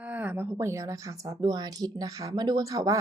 ค่ะมาพบกันอีกแล้วนะคะสำหรับดวงอาทิตย์นะคะ มาดูกันค่ะว่า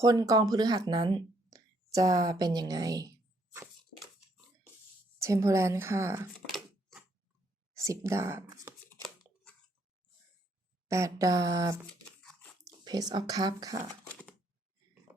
คนกองพฤหัสนั้น จะเป็นยังไง Temperance ค่ะ10ดาบ8ดดาบ Page of Cups ค่ะ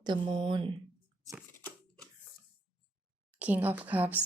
The Moon King of Cups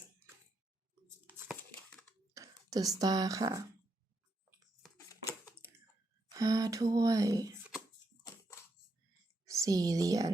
The Star ค่ะ ห้าถ้วยสี่เหรียญ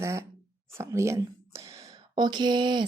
และสองเหรียญโอเค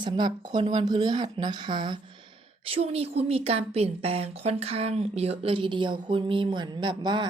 สำหรับคนวันพฤหัสนะคะ ช่วงนี้คุณมีการเปลี่ยนแปลงค่อนข้างเยอะเลยทีเดียว คุณมีเหมือนแบบว่า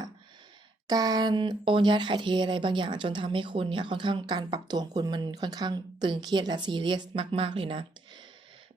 การโอนย้ายถ่ายเทอะไรบางอย่างจนทำให้คุณเนี่ยค่อนข้างการปรับตัวของคุณมันค่อนข้างตึงเครียดและซีเรียสมาก ๆเลยนะ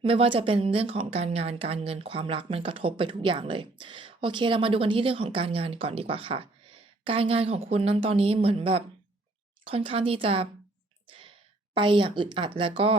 ไม่ว่าจะเป็นเรื่องของการงานการเงินความรักมันกระทบไปทุกอย่างเลย โอเคเรามาดูกันที่เรื่องของการงานก่อนดีกว่าค่ะ การงานของคุณนั้นตอนนี้เหมือนแบบค่อนข้างที่จะ ไปอย่างอึดอัดแล้วก็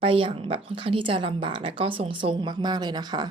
ไปอย่างแบบค่อนข้างที่จะลำบากและก็ทรงๆมาก ๆเลยนะคะ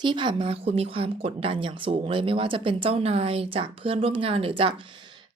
ที่ผ่านมาคุณมีความกดดันอย่างสูงเลย ไม่ว่าจะเป็นเจ้านายจากเพื่อนร่วมงานหรือจาก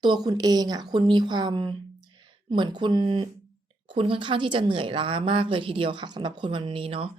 ตัวคุณเองอะคุณมีความเหมือนคุณ คุณค่อนข้างที่จะเหนื่อยล้ามากเลยทีเดียวค่ะสำหรับคนวันนี้เนาะ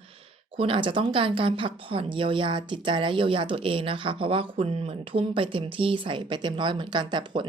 คุณอาจจะต้องการการพักผ่อนเยียวยาจิตใจและเยียวยาตัวเองนะคะ เพราะว่าคุณเหมือนทุ่มไปเต็มที่ใส่ไปเต็มร้อยเหมือนกันแต่ผล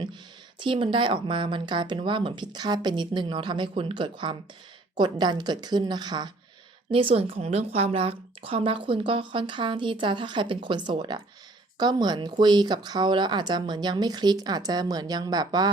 ที่มันได้ออกมามันกลายเป็นว่าเหมือนผิดคาดไปนิดนึงเนาะทำให้คุณเกิดความกดดันเกิดขึ้นนะคะ ในส่วนของเรื่องความรัก ความรักคุณก็ค่อนข้างที่จะถ้าใครเป็นคนโสดอะก็เหมือนคุยกับเขาแล้วอาจจะเหมือนยังไม่คลิก อาจจะเหมือนยังแบบว่า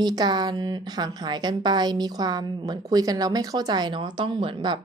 มีการห่างหายกันไป มีความเหมือนคุยกันแล้วไม่เข้าใจเนาะ ต้องเหมือนแบบ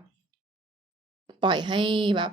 ปล่อยให้แบบ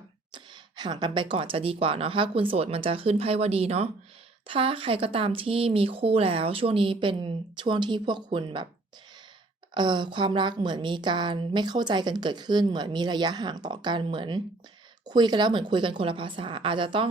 ห่างกันไปก่อนจะดีกว่าเนาะ ถ้าคุณโสดมันจะขึ้นไพ่ว่าดีเนาะ ถ้าใครก็ตามที่มีคู่แล้วช่วงนี้เป็นช่วงที่พวกคุณแบบเอ่อความรักเหมือนมีการไม่เข้าใจกันเกิดขึ้น เหมือนมีระยะห่างต่อกันเหมือน คุยกันแล้วเหมือนคุยกันคนละภาษา อาจจะต้อง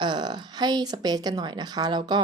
เอ่อให้สเปซกันหน่อยนะคะ แล้วก็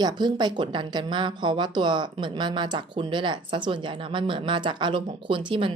อย่าเพิ่งไปกดดันกันมาก เพราะว่าตัวเหมือนมันมาจากคุณด้วยแหละสียส่วนใหญ่นะมันเหมือนมาจากอารมณ์ของคุณที่มัน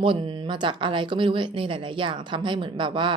หม่นมาจากอะไรก็ไม่รู้ในหลาย ๆ อย่างทำให้เหมือนแบบว่า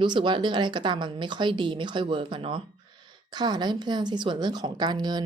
รู้สึกว่าเรื่องอะไรก็ตามมันไม่ค่อยดี ไม่ค่อยเวิร์กอะเนาะค่ะแล้วในส่วนเรื่องของการเงิน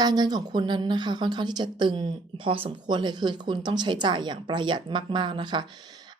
การเงินของคุณนั้นนะคะ ค่อนข้างที่จะตึงพอสมควรเลยคือ คุณต้องใช้จ่ายอย่างประหยัดมาก ๆ นะคะ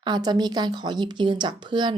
อาจจะมีการขอหยิบยืมจากเพื่อน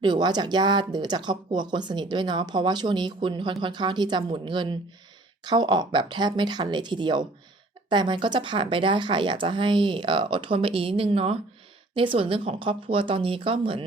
หรือว่าจากญาติหรือจากครอบครัวคนสนิทด้วยเนาะเพราะว่าช่วงนี้คุณค่อนข้างที่จะหมุนเงิน เข้าออกแบบแทบไม่ทันเลยทีเดียว แต่มันก็จะผ่านไปได้ค่ะ อยากจะให้อดทนไปอีกนิดนึงเนาะในส่วนเรื่องของครอบครัวตอนนี้ก็เหมือน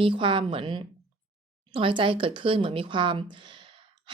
มีความเหมือนน้อยใจเกิดขึ้นเหมือนมีความ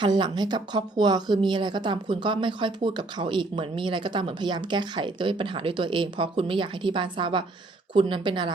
หันหลังให้กับครอบครัว คือมีอะไรก็ตามคุณก็ไม่ค่อยพูดกับเขาอีกเหมือนมีอะไรก็ตามเหมือนพยายามแก้ไขด้วยปัญหาด้วยตัวเอง เพราะคุณไม่อยากให้ที่บ้านทราบว่า คุณนั้นเป็นอะไร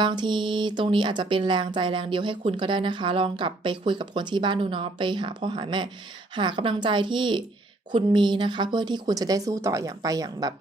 บางทีตรงนี้อาจจะเป็นแรงใจแรงเดียวให้คุณก็ได้นะคะ ลองกลับไปคุยกับคนที่บ้านดูเนาะไปหาพ่อหาแม่ หากำลังใจที่คุณมีนะคะ เพื่อที่คุณจะได้สู้ต่ออย่างไปอย่างแบบ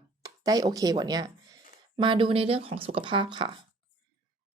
ได้โอเคกว่าเนี้ยมาดูในเรื่องของสุขภาพค่ะ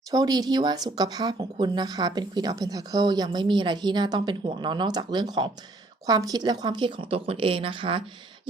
โชคดีที่ว่าสุขภาพของคุณนะคะ เป็น Queen of Pentacle ยังไม่มีอะไรที่น่าต้องเป็นห่วงเนาะนอกจากเรื่องของความคิดและความเครียดของตัวคุณเองนะคะ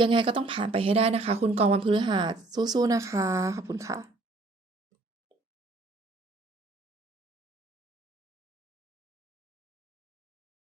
ยังไงก็ต้องผ่านไปให้ได้นะคะ คุณกองวันพฤหัสสู้ๆนะคะขอบคุณค่ะ